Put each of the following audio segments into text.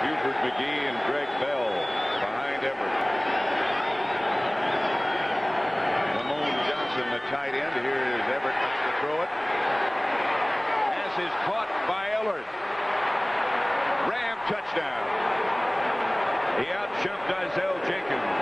Buford McGee and Greg Bell behind Everett. Damone Johnson, the tight end. Here is Everett wants to throw it. Pass is caught by Ellard. Ram touchdown. He outjumped Izel Jenkins.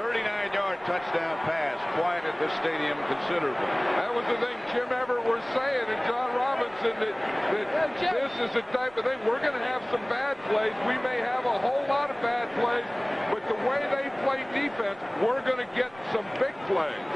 39-yard touchdown pass quieted the stadium considerably. That was the thing Jim Everett was saying and John Robinson that, that this is the type of thing. We're going to have some bad plays. We may have a whole lot of bad plays, but the way they play defense, we're going to get some big plays.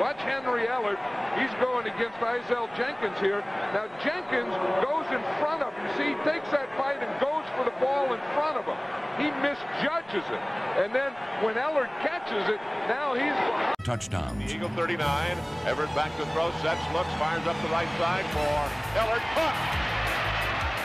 Watch Henry Ellard. He's going against Izel Jenkins here. Now Jenkins goes in front of him. See, he takes that fight and goes for the ball in front of him. He misjudges it. And then when Ellard catches it, now he's behind. Touchdowns. The Eagle 39. Everett back to throw. Sets, looks, fires up the right side for Ellard. Caught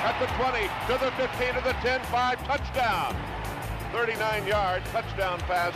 at the 20, to the 15, to the 10, 5, touchdown. 39 yard touchdown pass.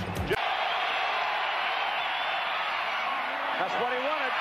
That's what he wanted.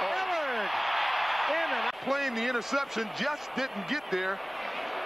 Ellard in and Playing the interception just didn't get there.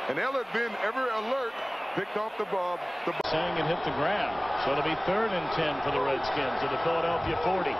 And Ellard been ever alert, picked off the ball. The ball. Sang and hit the ground. So it'll be third and 10 for the Redskins at the Philadelphia 40.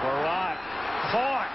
Frerotte caught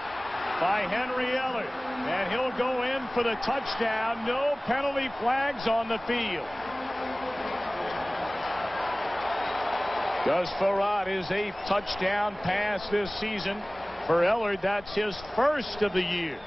by Henry Ellard. And he'll go in for the touchdown. No penalty flags on the field. Does Frerotte his eighth touchdown pass this season. For Ellard, that's his first of the year.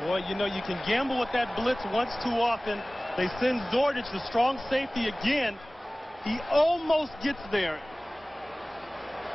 Boy, you know, you can gamble with that blitz once too often. They send Zordich, the strong safety, again. He almost gets there.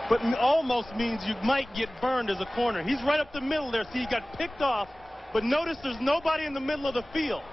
But almost means you might get burned as a corner. He's right up the middle there. See, he got picked off. But notice there's nobody in the middle of the field.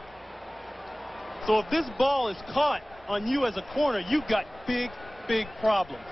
So if this ball is caught on you as a corner, you've got big, big problems.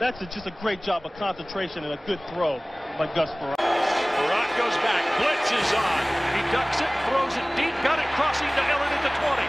That's a, just a great job of concentration and a good throw by Gus Frerotte. Barat goes back. Blitz is on. He ducks it, throws it deep, got it crossing to Ellard at the 20.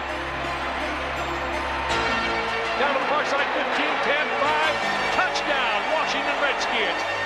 Down to the far side, 15, 10, 5. Touchdown, Washington Redskins.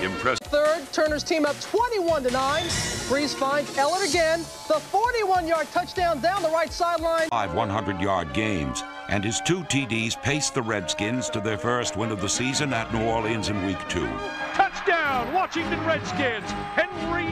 Impressive. Third, Turner's team up 21 to 9. Friesz finds Ellard again. The 41-yard touchdown down the right sideline. Five 100-yard games, and his two TDs paced the Redskins to their first win of the season at New Orleans in Week Two. Touchdown, Washington Redskins. Henry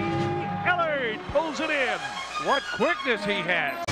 Ellard pulls it in. What quickness he has.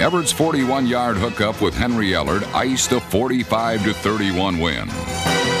Everett's 41-yard hookup with Henry Ellard iced a 45-31 win.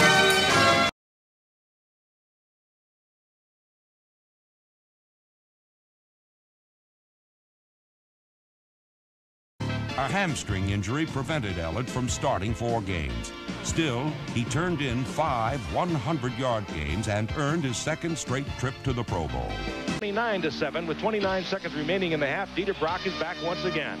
A hamstring injury prevented Ellard from starting four games. Still, he turned in five 100-yard games and earned his second straight trip to the Pro Bowl. 29 to 7 with 29 seconds remaining in the half. Dieter Brock is back once again.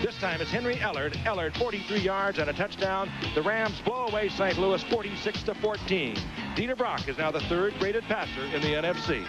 This time it's Henry Ellard. Ellard 43 yards and a touchdown. The Rams blow away St. Louis 46 to 14. Dieter Brock is now the third graded passer in the NFC.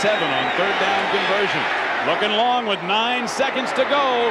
Seven on third down conversion. Looking long with nine seconds to go.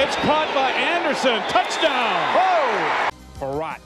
It's caught by Anderson. Touchdown. Oh! Frerotte.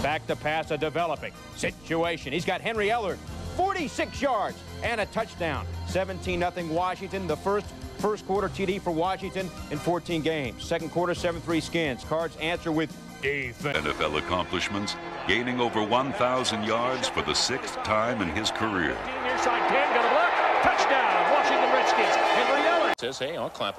Back to pass, a developing situation. He's got Henry Ellard, 46 yards and a touchdown. 17-0 Washington. The first first quarter TD for Washington in 14 games. Second quarter, 7-3 skins. Cards answer with defense. NFL accomplishments, gaining over 1,000 yards for the sixth time in his career. Near side 10, got a block. Touchdown, Washington Redskins. Henry Ellard. Says, hey, I'll clap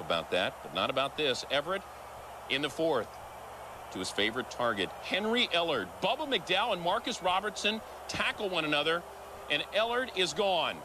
about that, but not about this. Everett in the fourth to his favorite target, Henry Ellard. Bubba McDowell and Marcus Robertson tackle one another, and Ellard is gone.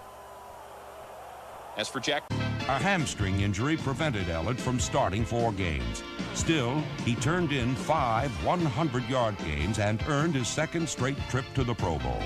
As for Jack. A hamstring injury prevented Ellard from starting four games. Still, he turned in five 100-yard games and earned his second straight trip to the Pro Bowl.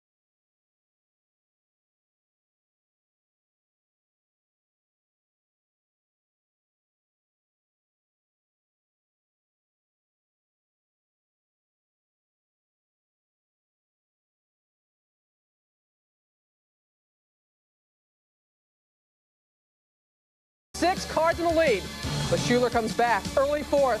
6, Cards in the lead. But Shuler comes back, early fourth.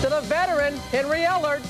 To the veteran, Henry Ellard.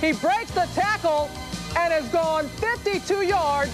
He breaks the tackle and has gone 52 yards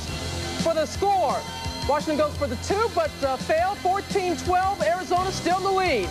for the score. Washington goes for the two, but uh, failed. 14-12. Arizona still in the lead.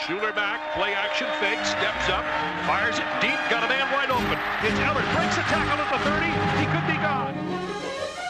Shuler back, play action fake, steps up, fires it deep, got a man wide open. It's Ellard, breaks the tackle at the 30, he could be gone.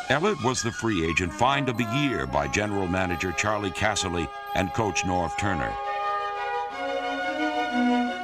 Ellard was the free agent find of the year by general manager Charley Casserly and coach Norv Turner.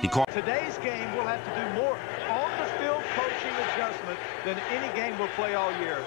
He called Today's game will have to do more on-the-field coaching adjustment than any game we'll play all year.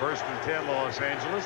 First and 10, Los Angeles.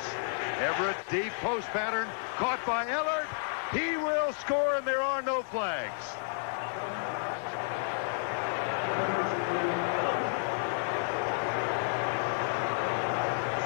Everett, deep post pattern, caught by Ellard. He will score, and there are no flags.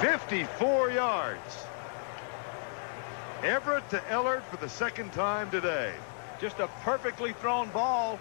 Fifty-four yards. Everett to Ellard for the second time today. Just a perfectly thrown ball.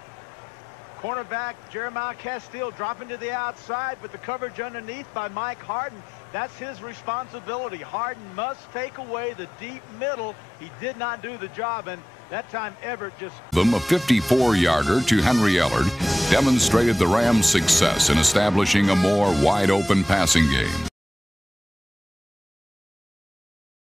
Cornerback Jeremiah Castille dropping to the outside, but the coverage underneath by Mike Harden. That's his responsibility. Harden must take away the deep middle. He did not do the job, and that time Everett just... Them a 54-yarder to Henry Ellard demonstrated the Rams' success in establishing a more wide-open passing game.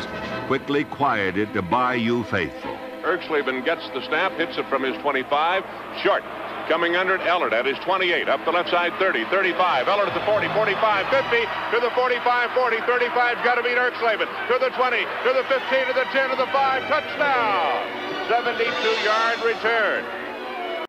Teams quickly quieted the Bayou faithful. Erxleben gets the snap, hits it from his 25, short. Coming under it, Ellard at his 28, up the left side 30, 35, Ellard at the 40, 45, 50, to the 45, 40, 35, got to beat Erxleben, to the 20, to the 15, to the 10, to the 5, touchdown! 72-yard return.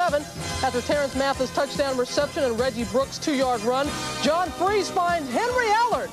Seven after Terance Mathis touchdown reception and Reggie Brooks two-yard run. John Friesz finds Henry Ellard,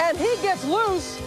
and he gets loose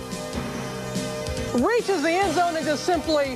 reaches the end zone and just simply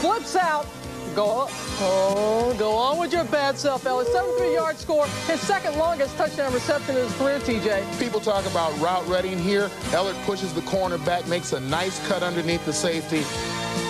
flips out. Go, oh, go on with your bad self, Ellis. 73-yard score, his second longest touchdown reception in his career, TJ. People talk about route reading here. Ellard pushes the corner back, makes a nice cut underneath the safety,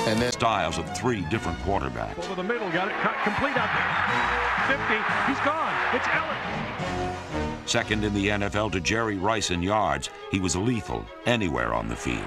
and then styles of three different quarterbacks. Over the middle, got it cut complete out there. 50, he's gone. It's Ellard. Second in the NFL to Jerry Rice in yards, he was lethal anywhere on the field.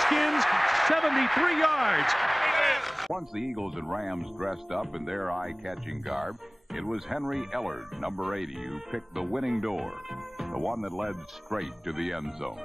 Redskins, 73 yards. Once the Eagles and Rams dressed up in their eye-catching garb, it was Henry Ellard, number 80, who picked the winning door, the one that led straight to the end zone.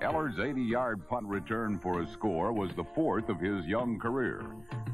Ellard's 80-yard punt return for a score was the fourth of his young career.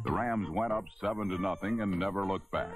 The Rams went up 7 to nothing and never looked back.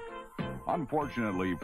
Unfortunately,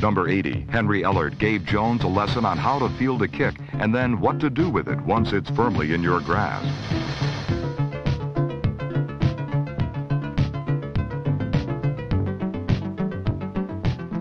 Number 80, Henry Ellard gave Jones a lesson on how to field a kick and then what to do with it once it's firmly in your grasp.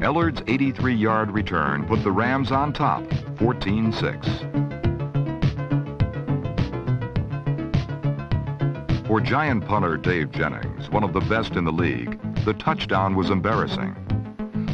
Ellard's 83-yard return put the Rams on top, 14-6. For giant punter Dave Jennings, one of the best in the league, the touchdown was embarrassing.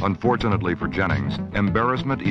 Unfortunately for Jennings, embarrassment